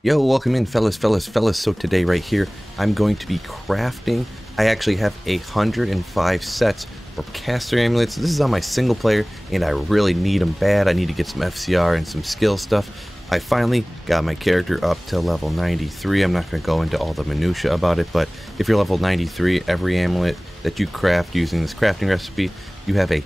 Yo, welcome in fellas, fellas, fellas. So today right here, I'm going to be crafting. I actually have 105 sets for caster amulets. This is on my single player and I really need them bad. I need to get some FCR and some skill stuff. I finally got my character up to level 93. I'm not going to go into all the minutia about it, but if you're level 93, every amulet that you craft using this crafting recipe, you have a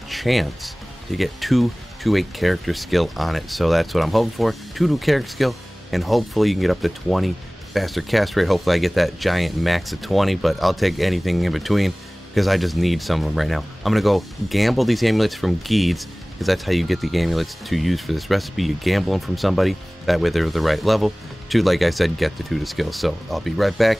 chance to get two to a character skill on it. So that's what I'm hoping for. Two to character skill, and hopefully you can get up to 20 faster cast rate. Hopefully I get that giant max of 20, but I'll take anything in between because I just need some of them right now. I'm going to go gamble these amulets from Gheed's because that's how you get the amulets to use for this recipe. You gamble them from somebody, that way they're the right level to, like I said, get the two to skill. So I'll be right back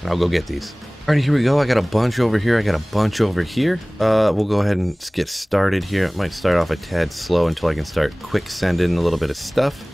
and I'll go get these. All right, here we go. I got a bunch over here. I got a bunch over here. Uh, we'll go ahead and get started here. It might start off a tad slow until I can start quick sending a little bit of stuff.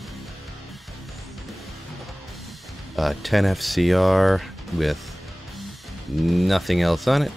Uh, 10 FCR with nothing else on it.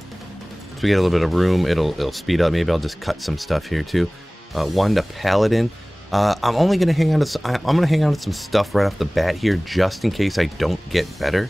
So we get a little bit of room. It'll it'll speed up. Maybe I'll just cut some stuff here too. Uh, one to Paladin. Uh, I'm only gonna hang on to I'm gonna hang on to some stuff right off the bat here just in case I don't get better.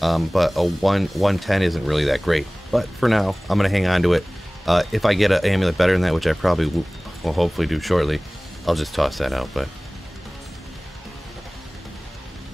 Um, but a one 110 isn't really that great. But for now, I'm gonna hang on to it. Uh, if I get an amulet better than that, which I probably will hopefully do shortly, I'll just toss that out. But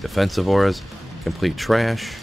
defensive auras, complete trash.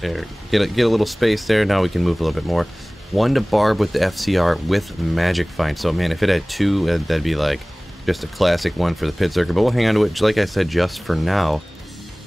There, get a, get a little space there. Now we can move a little bit more. One to Barb with the FCR with Magic Find. So man, if it had two, uh, that'd be like just a classic one for the Pit Circuit. But we'll hang on to it, like I said, just for now.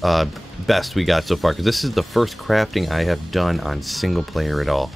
Uh, best we got so far, because this is the first crafting I have done on single player at all.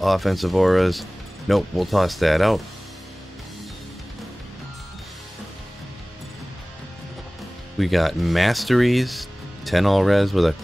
Offensive auras. Nope, we'll toss that out. We got masteries, 10 all res with a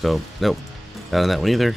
so, nope. Not on that one either.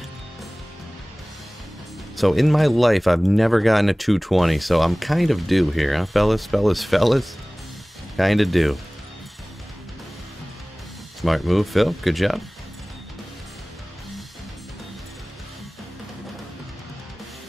So, in my life, I've never gotten a 220, so I'm kind of due here, huh, fellas, fellas, fellas? Kind of due. Smart move, Phil. Good job.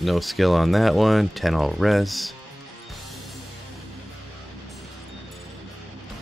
No skill on that one. 10 all res.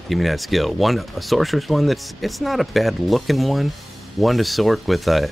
Give me that skill. One, a sorcerer's one that's, it's not a bad looking one one to Sorc with a uh,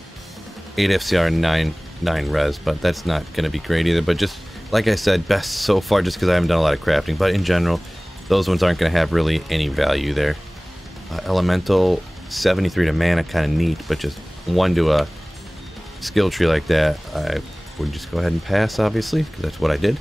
8 FCR 9 9 res, but that's not going to be great either. But just like I said, best so far just because I haven't done a lot of crafting. But in general, those ones aren't going to have really any value there. Uh, elemental 73 to mana, kind of neat, but just one to a skill tree like that, I would just go ahead and pass, obviously, because that's what I did.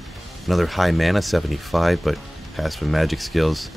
Another high mana 75, but pass with magic skills.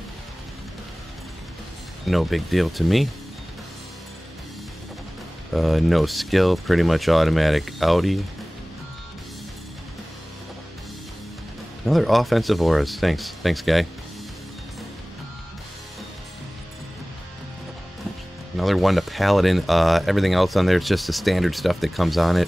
No big deal to me. Uh, no skill, pretty much automatic Audi. Another offensive auras. Thanks. Thanks, guy. Another one to Paladin. Uh, everything else on there is just the standard stuff that comes on it.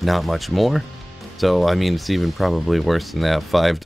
Not much more. So, I mean, it's even probably worse than that. Five,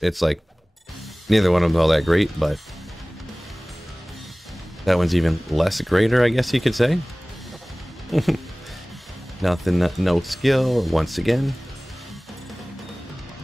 it's like, neither one of them all that great, but that one's even less greater, I guess you could say. Nothing, no skill, once again.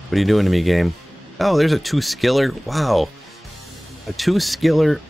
What are you doing to me, game? Oh, there's a two skiller. Wow. A two skiller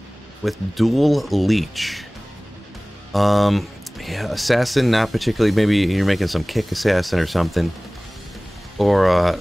with dual leech. Um, yeah, assassin, not particularly. Maybe you're making some kick assassin or something. Or, uh,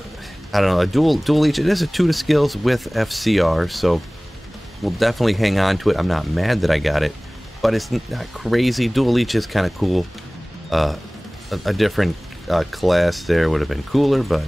I don't know, a dual, dual leech. It is a two to skills with FCR, so we'll definitely hang on to it. I'm not mad that I got it but it's not crazy. Dual Leech is kind of cool. Uh, a, a, different uh, class there would have been cooler, but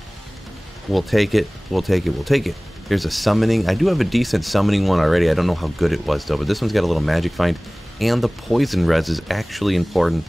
we'll take it. We'll take it. We'll take it. Here's a summoning. I do have a decent summoning one already. I don't know how good it was though, but this one's got a little magic find. And the poison res is actually important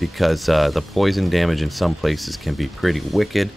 because uh, the poison damage in some places can be pretty wicked.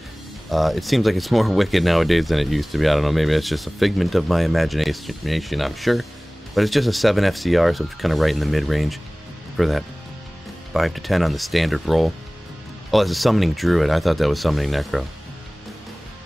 Uh, it seems like it's more wicked nowadays than it used to be. I don't know, maybe it's just a figment of my imagination, I'm sure. But it's just a 7 FCR, so it's kind of right in the mid-range for that 5 to 10 on the standard roll. Oh, it's a Summoning Druid. I thought that was Summoning Necro.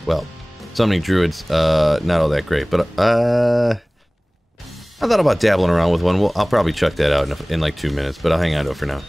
Well, Summoning Druid's uh, not all that great, but uh, I thought about dabbling around with one. Well, I'll probably chuck that out in, in like two minutes, but I'll hang on to it for now.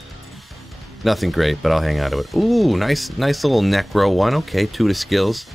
Nothing great, but I'll hang on to it. Ooh, nice, nice little Necro one. Okay, two to skills.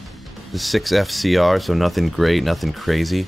The 6 FCR, so nothing great, nothing crazy.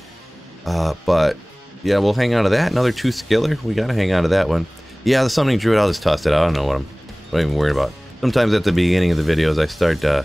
Uh, but yeah, we'll hang on to that. Another two skiller. We gotta hang on to that one. Yeah, the summoning druid, I'll just toss it out. I don't know what I'm, what I'm even worried about. Sometimes at the beginning of the videos, I start, uh,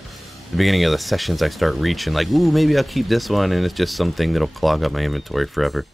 the beginning of the sessions, I start reaching like, ooh, maybe I'll keep this one, and it's just something that'll clog up my inventory forever.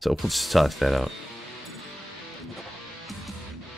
So we'll just toss that out.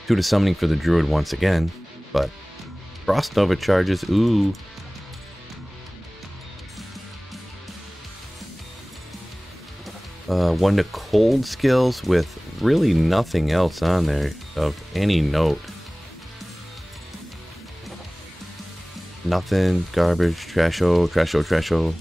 Two to summoning for the druid once again, but Frost Nova charges, ooh. Uh, one to cold skills with really nothing else on there of any note. Nothing, garbage, trasho, trasho, trasho.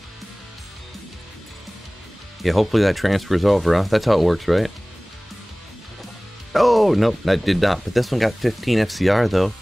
Yeah, hopefully that transfers over, huh? That's how it works, right? Oh, nope, that did not. But this one got 15 FCR, though.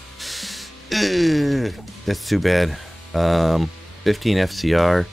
Ugh, that's too bad. Um, 15 FCR.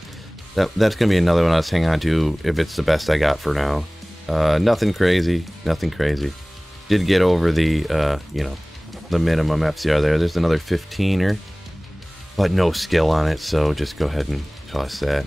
That, that's going to be another one I was hang on to if it's the best I got for now. Uh, nothing crazy. Nothing crazy. Did get over the, uh, you know, the minimum FCR there. There's another 15er. But no skill on it, so just go ahead and toss that.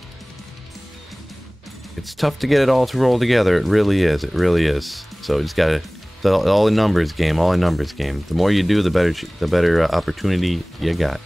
It's tough to get it all to roll together. It really is. It really is. So just gotta it's all, in numbers game. All in numbers game. The more you do, the better the better uh, opportunity you got.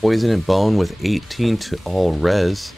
Poison and Bone with 18 to all res.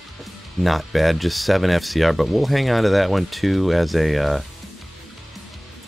Not bad, just 7 FCR, but we'll hang on to that one too as a uh,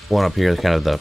one up here, kind of the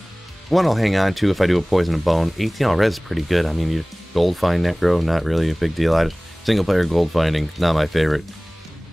one I'll hang on to if I do a Poison and Bone. 18 all res is pretty good. I mean, you gold find necro, not really a big deal. I, single player gold finding, not my favorite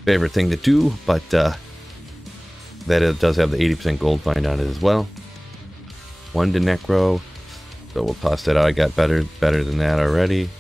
favorite thing to do, but uh, that it does have the 80% gold find on it as well. One to necro, so we'll toss that out. I got better better than that already.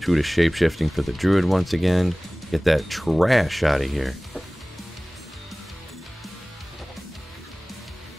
Two to shapeshifting for the druid once again. Get that trash out of here.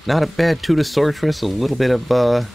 Not a bad two to sorceress. A little bit of uh, a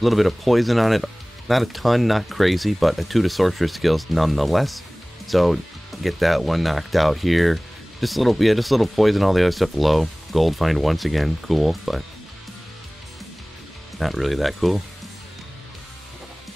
little bit of poison on it. Not a ton, not crazy, but a two to sorceress skills nonetheless. So get that one knocked out here. Just a little, yeah, just a little poison. All the other stuff low. Gold find once again, cool, but not really that cool.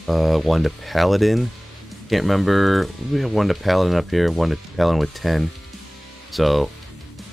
Uh, one to paladin. Can't remember. We have one to Paladin up here, one to Paladin with 10. So,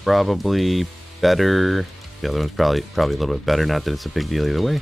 probably better. The other one's probably probably a little bit better. Not that it's a big deal either way.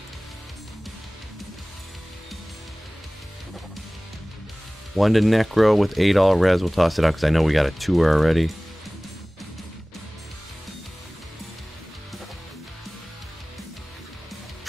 One to Necro with 8 all res. We'll toss it out because I know we got a tour already.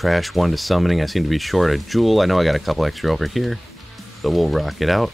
Trash one to summoning. I seem to be short a jewel. I know I got a couple extra over here. So we'll rock it out.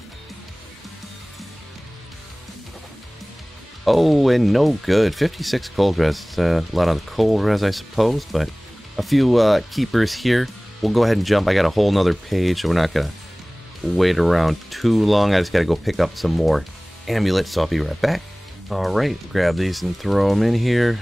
Oh, and no good. 56 cold res. Uh, a lot of the cold res, I suppose, but a few uh, keepers here. We'll go ahead and jump. I got a whole nother page, so we're not going to wait around too long. I just got to go pick up some more amulets, so I'll be right back. All right, grab these and throw them in here.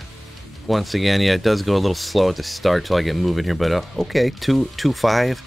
Once again, yeah, it does go a little slow at the start till I get moving here, but uh, okay, two, two, five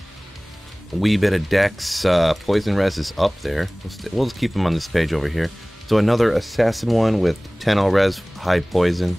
a wee bit of dex. Uh, poison res is up there. We'll, we'll, just keep them on this page over here. So another assassin one with 10 all res, high poison,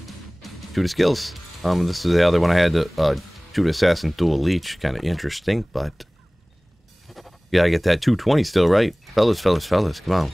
two to skills. Um, this is the other one I had to uh, shoot assassin dual leech. Kind of interesting, but you gotta get that 220 still, right? Fellas, fellas, fellas, come on.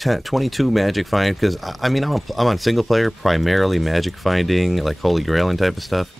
10, 22 magic find because I, I, mean I'm, a, I'm on single player primarily magic finding like holy grail and type of stuff.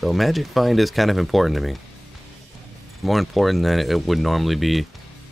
So magic find is kind of important to me. More important than it would normally be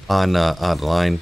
on uh, online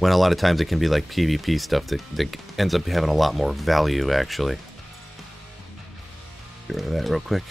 when a lot of times it can be like PvP stuff that, that ends up having a lot more value actually. Get rid of that real quick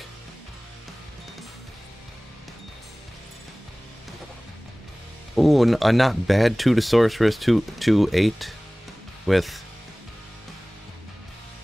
Ooh, a uh, not bad 2 to Sorceress, 2 to 8 with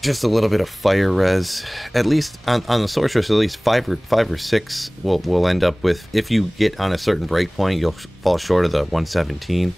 just a little bit of fire res. At least on, on the Sorceress, at least 5 or, five or 6 will will end up with, if you get on a certain breakpoint, you'll fall short of the 117.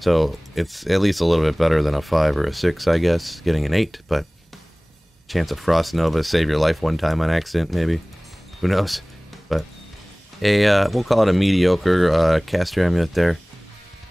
So it's at least a little bit better than a 5 or a 6, I guess, getting an 8, but chance of Frost Nova save your life one time on accident, maybe. Who knows? A uh, we'll call it a mediocre uh, caster amulet there.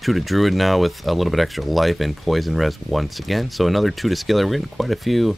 Two to druid now with a little bit extra life and poison res once again. So another two to skill. We're getting quite a few,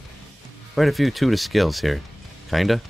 quite a few two to skills here, kinda.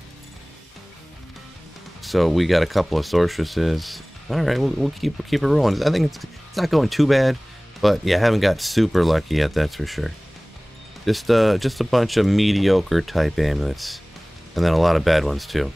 So we got a couple of sorceresses. All right, we'll, we'll keep we'll keep it rolling. I think it's it's not going too bad, but yeah, I haven't got super lucky yet. That's for sure. Just uh, just a bunch of mediocre type amulets, and then a lot of bad ones too.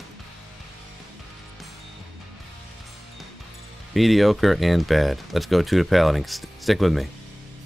Mediocre and bad. Let's go to the paladin. St stick with me.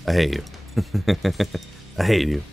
I hate you. I hate you.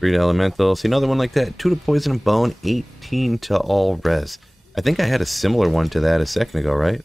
Breed Elemental. See another one like that. 2 to Poison and Bone, 18 to all res. I think I had a similar one to that a second ago, right?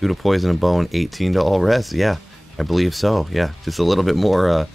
2 to Poison and Bone, 18 to all res. Yeah, I believe so. Yeah, just a little bit more, uh, a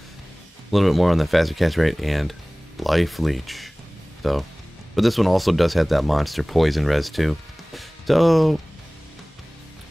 little bit more on the faster cast rate and life leech. So, but this one also does have that monster poison res too. So,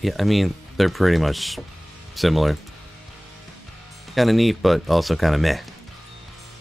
yeah, I mean, they're pretty much similar. Kind of neat, but also kind of meh.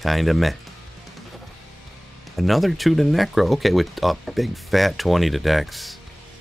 Kind of meh. Another 2 to Necro. Okay, with a big fat 20 to Dex.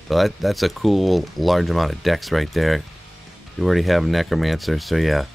So that, that's a cool large amount of Dex right there. You already have Necromancer, so yeah.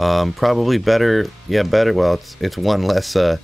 Um, probably better, yeah, better. Well, it's it's one less, uh,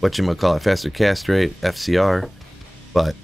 what you might call it, faster cast rate, FCR, but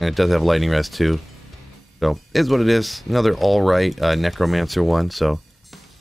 and it does have lightning res too. So is what it is. Another all right uh, Necromancer one. So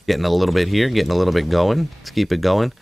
getting a little bit here, getting a little bit going. Let's keep it going.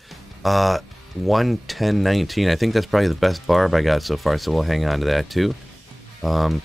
Uh, 110.19. I think that's probably the best barb I got so far. So we'll hang on to that too. Um,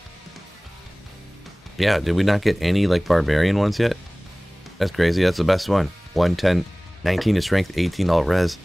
yeah, did we not get any like barbarian ones yet? That's crazy. That's the best one. 110, 19 to strength, 18 all res.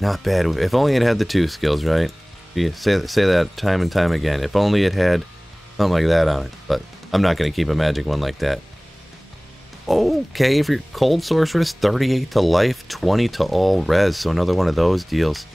Not bad. If only it had the two skills, right? You say say that time and time again. If only it had something like that on it. But I'm not going to keep a magic one like that. Okay, if you're cold sorceress, 38 to life, 20 to all res. So another one of those deals.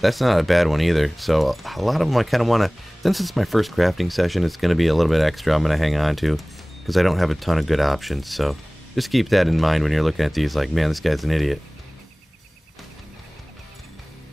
That's not a bad one either. So a lot of them I kind of want to since it's my first crafting session, it's going to be a little bit extra I'm going to hang on to because I don't have a ton of good options. So just keep that in mind when you're looking at these like, man, this guy's an idiot.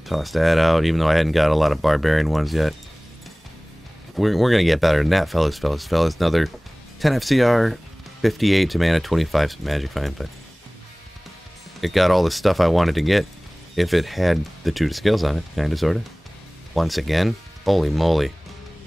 Toss that out, even though I hadn't got a lot of barbarian ones yet. We're, we're going to get better than that, fellas, fellas, fellas. Another 10 FCR, 58 to mana, 25 magic find, but it got all the stuff I wanted to get if it had the two skills on it, kind of, sort of. Once again, holy moly.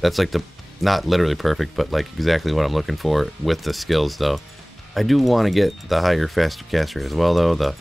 That's like the, not literally perfect, but like exactly what I'm looking for with the skills though. I do want to get the higher, faster caster as well though. The,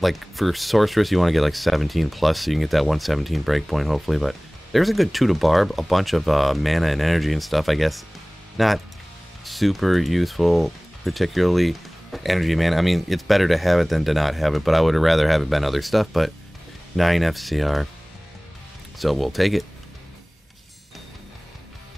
like for sorceress, you want to get like 17 plus so you can get that 117 breakpoint hopefully, but there's a good 2 to barb, a bunch of uh, mana and energy and stuff, I guess. Not super useful, particularly energy man. I mean, it's better to have it than to not have it, but I would rather have it been other stuff, but 9 FCR. So we'll take it.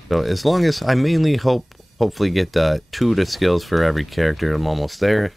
So as long as I mainly hope, hopefully get uh, two to skills for every character, I'm almost there.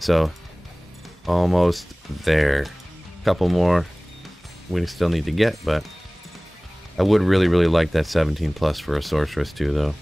So almost there. A couple more we still need to get, but I would really, really like that 17 plus for a sorceress too, though.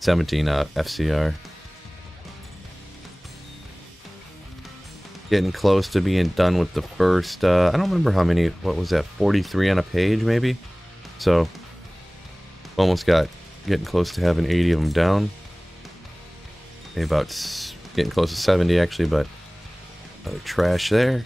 17 uh, FCR. Getting close to being done with the first, uh, I don't remember how many, what was that, 43 on a page maybe? So Almost got getting close to having 80 of them down. Maybe about getting close to 70 actually, but other trash there.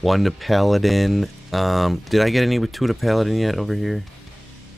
One to Paladin. Um, did I get any with two to Paladin yet over here?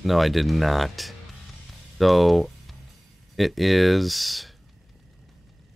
No, I did not. So it is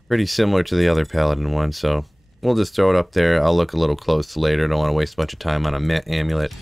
pretty similar to the other Paladin one, so we'll just throw it up there. I'll look a little close later. Don't want to waste a bunch of time on a Met amulet.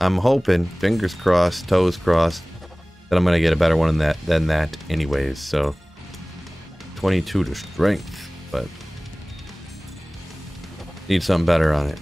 I'm hoping, fingers crossed, toes crossed, that I'm going to get a better one than that, than that anyways. So 22 to strength, but need something better on it.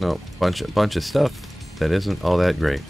No, bunch of bunch of stuff that isn't all that great.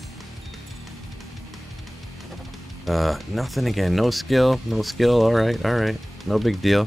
Uh, nothing again. No skill. No skill. All right. All right. No big deal.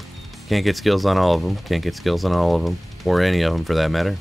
Can't get skills on all of them. Can't get skills on all of them. Or any of them for that matter.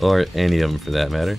Or any of them for that matter.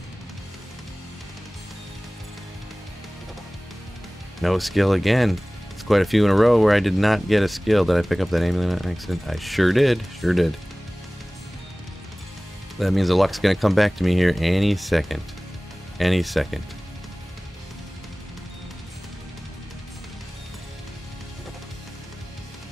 No skill again. Quite a few in a row where I did not get a skill. Did I pick up that amulet accident? I sure did. Sure did. That means the luck's going to come back to me here any second. Any second.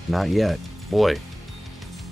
Not yet. Boy.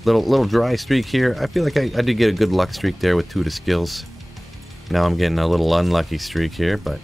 Little little dry streak here. I feel like I, I did get a good luck streak there with two to skills. Now I'm getting a little unlucky streak here, but...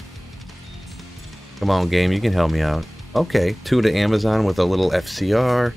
Come on, game, you can help me out. Okay, two to Amazon with a little FCR.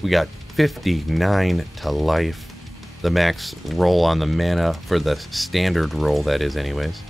We got 59 to life. The max roll on the mana for the standard roll, that is anyways.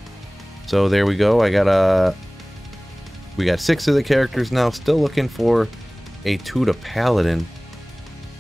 So there we go. I got a... We got six of the characters now. Still looking for a two to Paladin.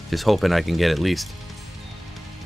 Just hoping I can get at least...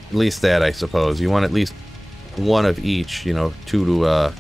At least that, I suppose. You want at least one of each, you know, two to uh,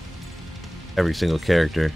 every single character.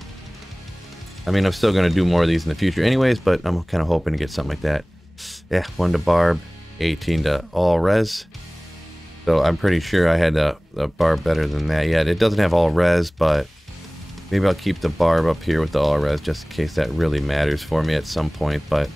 I mean, I'm still going to do more of these in the future anyways, but I'm kind of hoping to get something like that. Yeah, one to Barb, 18 to all res. So I'm pretty sure I had a, a Barb better than that. yet. it doesn't have all res, but maybe I'll keep the Barb up here with the all res just in case that really matters for me at some point. But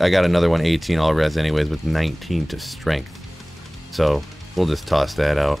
I got another one 18 all res anyways with 19 to strength. So we'll just toss that out.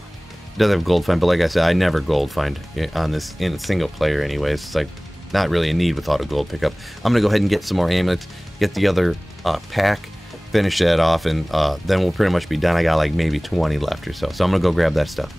It does have gold find, but like I said, I never gold find eh, on this in single player anyways. It's like not really a need with auto gold pickup. I'm gonna go ahead and get some more amulets, get the other uh, pack, finish that off, and uh, then we'll pretty much be done. I got like maybe 20 left or so, so I'm gonna go grab that stuff.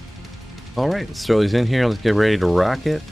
All right, let's throw these in here. Let's get ready to rock it.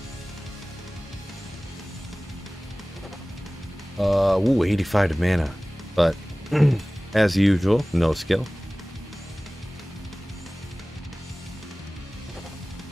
Uh, ooh, 85 to mana, but as usual, no skill.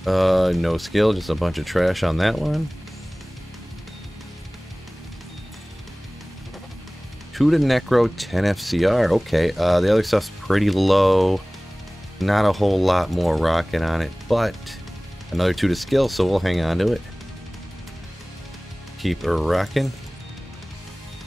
Uh, no skill, just a bunch of trash on that one. To Necro, 10 FCR. Okay, uh, the other stuff's pretty low. Not a whole lot more rocket on it, but another two to skill, so we'll hang on to it. Keep her rocking.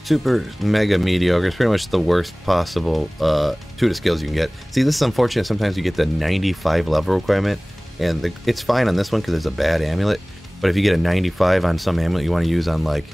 Super mega mediocre. It's pretty much the worst possible uh, two to skills you can get. See, this is unfortunate. Sometimes you get the 95 level requirement and the, it's fine on this one because it's a bad amulet. But if you get a 95 on some amulet you want to use on like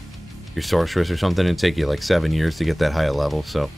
your sorceress or something, it'd take you like seven years to get that high a level. So,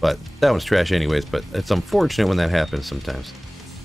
but that one's trash anyways. But it's unfortunate when that happens sometimes.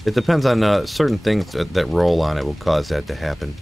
It depends on uh, certain things that, that roll on it will cause that to happen.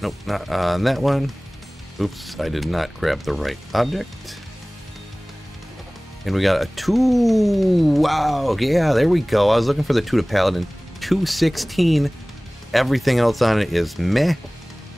Nope, not on that one. Oops, I did not grab the right object. And we got a two. Wow, yeah, there we go. I was looking for the two to paladin. 216. Everything else on it is meh,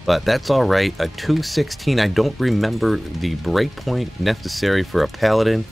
but that's all right. A 216, I don't remember the breakpoint necessary for a paladin,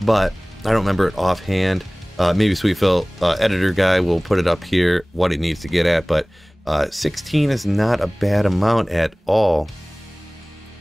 but I don't remember it offhand. Uh, maybe Sweet Phil, uh, editor guy, will put it up here, what it needs to get at, but uh, 16 is not a bad amount at all.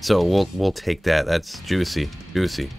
So we'll we'll take that. That's juicy, juicy.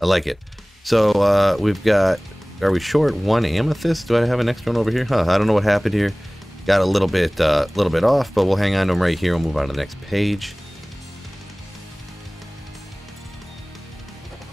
I like it. So uh, we've got are we short one amethyst? Do I have an extra one over here? Huh, I don't know what happened here. Got a little bit, uh, little bit off, but we'll hang on to them right here. We'll move on to the next page.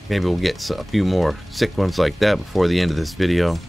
Maybe we'll get a few more sick ones like that before the end of this video.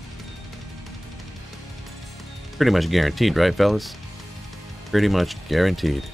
Pretty much guaranteed, right, fellas? Pretty much guaranteed.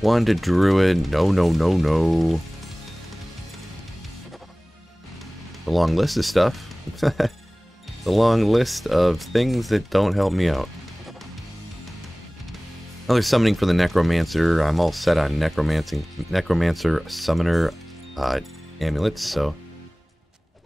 One to Druid. No, no, no, no. The long list of stuff. the long list of things that don't help me out. Another summoning for the Necromancer. I'm all set on Necromancing, Necromancer Summoner uh, amulets, so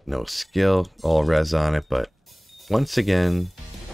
no skill, all res on it, but once again,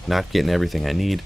not getting everything I need.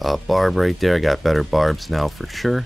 Uh, barb right there, I got better barbs now for sure.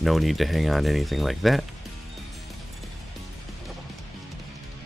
No need to hang on to anything like that.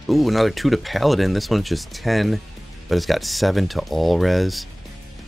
Ooh, another 2 to Paladin. This one's just 10, but it's got 7 to all res.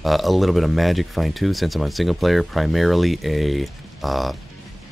Uh, a little bit of Magic Find too, since I'm on single player. Primarily a, uh,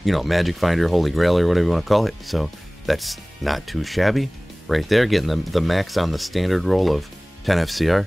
you know, Magic Finder, Holy Grail, or whatever you want to call it. So that's not too shabby. Right there, getting the, the max on the standard roll of 10 FCR.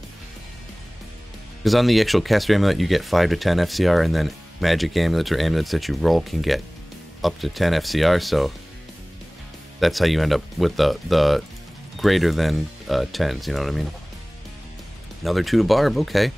Because on the actual caster amulet, you get 5 to 10 FCR, and then magic amulets or amulets that you roll can get up to 10 FCR. So that's how you end up with the, the greater than uh, 10s, you know what I mean? Another two to Barb, okay.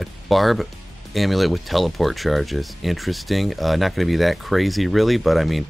A Barb amulet with teleport charges. Interesting. Uh, not going to be that crazy, really, but I mean,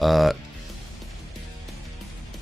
uh,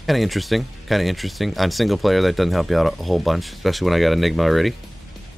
kind of interesting. Kind of interesting. On single player, that doesn't help you out a whole bunch, especially when I got Enigma already.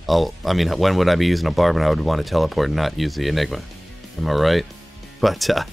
I'll, I mean, when would I be using a Barb and I would want to teleport and not use the Enigma? Am I right? But, uh,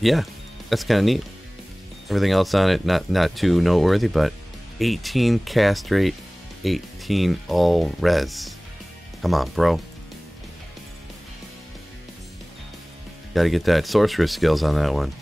yeah, that's kind of neat. Everything else on it, not not too noteworthy, but 18 cast rate, 18 all res. Come on, bro. Got to get that sorceress skills on that one.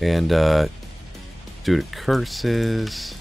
And uh, due to curses.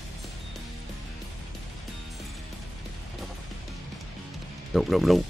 Nope, nope, nope.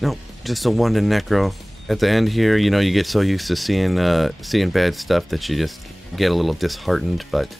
Nope, just a one to necro. At the end here, you know, you get so used to seeing uh, seeing bad stuff that you just get a little disheartened, but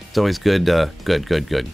it's always good, uh, good, good, good.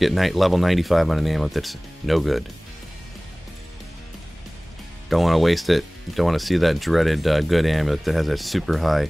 Get night level 95 on an amulet that's no good. Don't want to waste it. Don't want to see that dreaded uh, good amulet that has a super high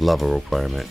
level requirement.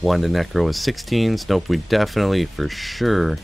One to Necro is 16s. Nope, we definitely, for sure,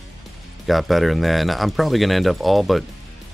got better than that. And I'm probably going to end up all but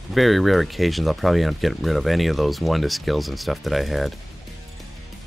very rare occasions, I'll probably end up getting rid of any of those one to skills and stuff that I had.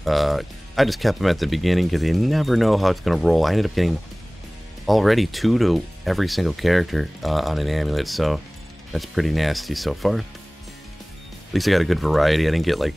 Uh, I just kept them at the beginning because you never know how it's going to roll. I ended up getting already two to every single character uh, on an amulet, so that's pretty nasty so far. At least I got a good variety. I didn't get like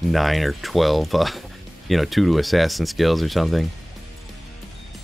9 or 12, uh, you know, 2 to assassin skills or something.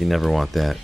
You never want that.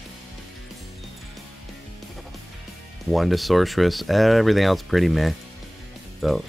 1 to sorceress. Everything else pretty meh. So,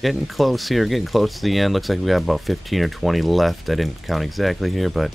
getting close here, getting close to the end. Looks like we got about 15 or 20 left. I didn't count exactly here, but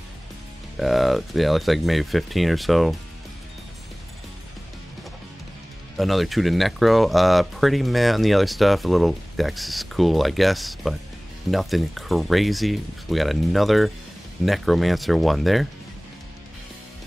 uh, yeah, looks like maybe 15 or so. Another two to Necro. Uh, pretty meh on the other stuff. A little Dex is cool, I guess, but nothing crazy. We got another Necromancer one there.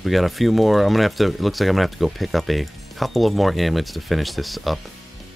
We got a few more. I'm gonna have to. It looks like I'm gonna have to go pick up a couple of more amulets to finish this up,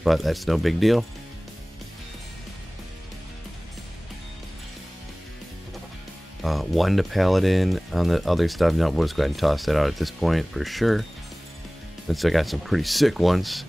but that's no big deal. Uh, one to Paladin on the other stuff. No, we'll just go ahead and toss that out at this point for sure. Since I got some pretty sick ones.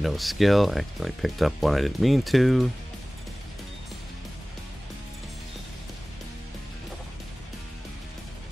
No skill. I accidentally picked up one I didn't mean to.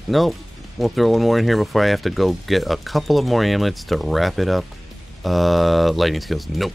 Nope. We'll throw one more in here before I have to go get a couple of more amulets to wrap it up. Uh, lightning skills. Nope.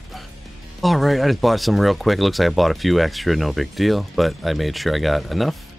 Alright, I just bought some real quick. It looks like I bought a few extra. No big deal. But I made sure I got enough.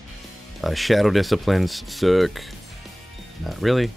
Uh, shadow disciplines, sick. Not really.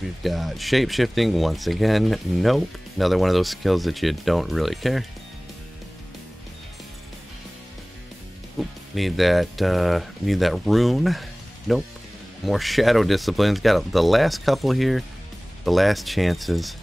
We've got shape shifting once again. Nope. Another one of those skills that you don't really care. Need that. Uh, need that rune. Nope. More shadow disciplines. Got the last couple here. The last chances.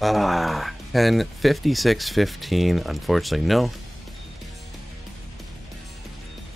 Ah. 10, 56, 15. Unfortunately, no.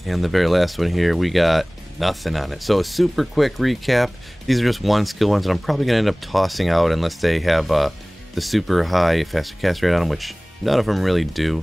And the very last one here, we got nothing on it. So a super quick recap. These are just one skill ones that I'm probably going to end up tossing out unless they have uh, the super high faster cast rate on them, which none of them really do.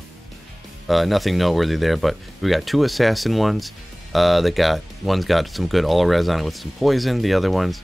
Uh, nothing noteworthy there, but we got two assassin ones uh, that got, one's got some good all res on it with some poison. The other one's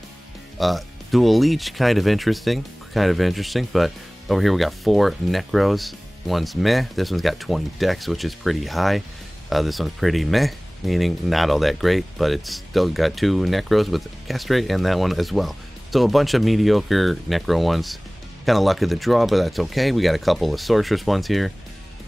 uh, dual leech, kind of interesting, kind of interesting, but over here we got four Necros. One's meh. This one's got 20 dex, which is pretty high. Uh, this one's pretty meh, meaning not all that great, but it's still got two Necros with cast rate and that one as well. So a bunch of mediocre Necro ones. Kind of luck of the draw, but that's okay. We got a couple of Sorceress ones here.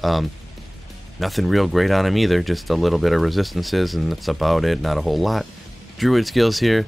Um, nothing real great on him either, just a little bit of resistances, and that's about it. Not a whole lot. Druid skills here.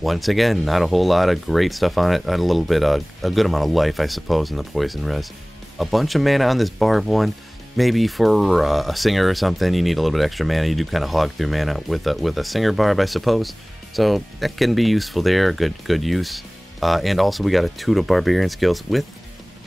Once again, not a whole lot of great stuff on it. A little bit, uh, a good amount of life, I suppose, in the poison res. A bunch of mana on this barb one. Maybe for uh, a singer or something, you need a little bit extra mana. You do kind of hog through mana with a, with a singer barb, I suppose. So that can be useful there. Good good use. Uh, and also we got a two to barbarian skills with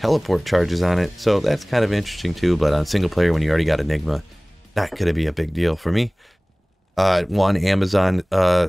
teleport charges on it. So that's kind of interesting too. But on single player, when you already got Enigma, not going to be a big deal for me. Uh, one Amazon uh,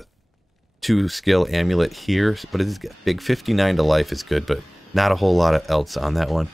two skill amulet here, but it is big 59 to life is good, but not a whole lot of else on that one.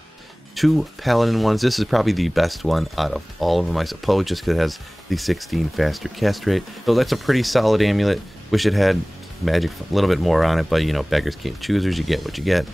Two paladin ones. This is probably the best one out of all of them, I suppose, just because it has the 16 faster cast rate. So that's a pretty solid amulet. Wish it had magic a little bit more on it, but you know, beggars can't choosers. You get what you get.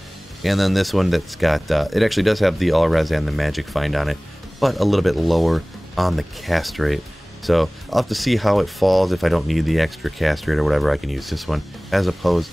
And then this one that's got, uh, it actually does have the all res and the magic find on it, but a little bit lower on the cast rate. So I'll have to see how it falls if I don't need the extra cast rate or whatever. I can use this one as opposed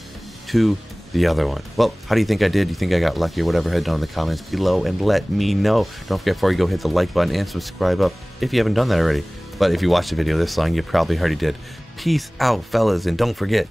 to the other one. Well, how do you think I did? Do you think I got lucky or whatever? Head down in the comments below and let me know. Don't forget before you go hit the like button and subscribe up if you haven't done that already. But if you watched the video this long, you probably already did. Peace out, fellas, and don't forget,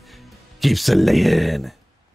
keep slaying.